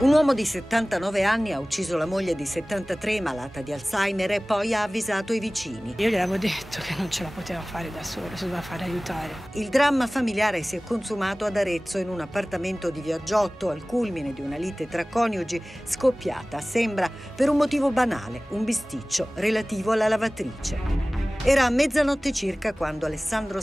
Un uomo di 79 anni ha ucciso la moglie di 73 malata di Alzheimer e poi ha avvisato i vicini. Io gli avevo detto che non ce la poteva fare da sola, si doveva fare aiutare. Il dramma familiare si è consumato ad Arezzo in un appartamento di Viaggiotto al culmine di una lite tra coniugi scoppiata, sembra per un motivo banale, un bisticcio relativo alla lavatrice. Era a mezzanotte circa quando Alessandro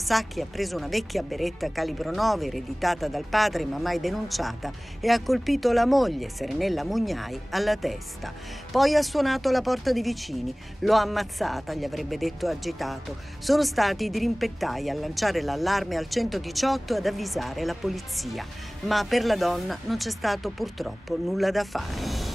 Sacchi ha preso una vecchia beretta calibro 9 ereditata dal padre ma mai denunciata e ha colpito la moglie, Serenella Mugnai, alla testa. Poi ha suonato la porta dei vicini, l'ho ammazzata, gli avrebbe detto agitato. Sono stati i dirimpettai a lanciare l'allarme al 118 e ad avvisare la polizia, ma per la donna non c'è stato purtroppo nulla da fare.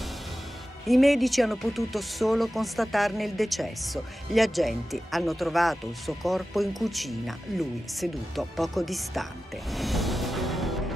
I medici hanno potuto solo constatarne il decesso. Gli agenti hanno trovato il suo corpo in cucina, lui seduto poco distante.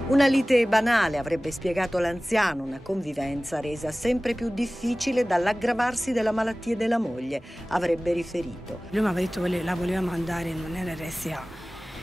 Una lite banale avrebbe spiegato l'anziano, una convivenza resa sempre più difficile dall'aggravarsi della malattia della moglie, avrebbe riferito. Lui mi aveva detto che la voleva mandare in un RSA.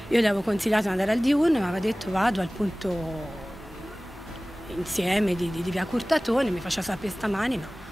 Io gli avevo consigliato di andare al diurno e mi aveva detto vado al punto insieme di, di, di via Curtatone, mi faceva sapere stamani, ma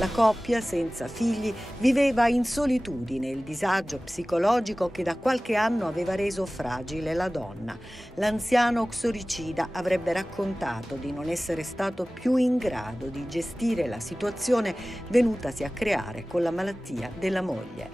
la coppia, senza figli, viveva in solitudine il disagio psicologico che da qualche anno aveva reso fragile la donna. L'anziano xoricida avrebbe raccontato di non essere stato più in grado di gestire la situazione venutasi a creare con la malattia della moglie.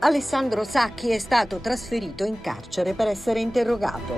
Alessandro Sacchi è stato trasferito in carcere per essere interrogato.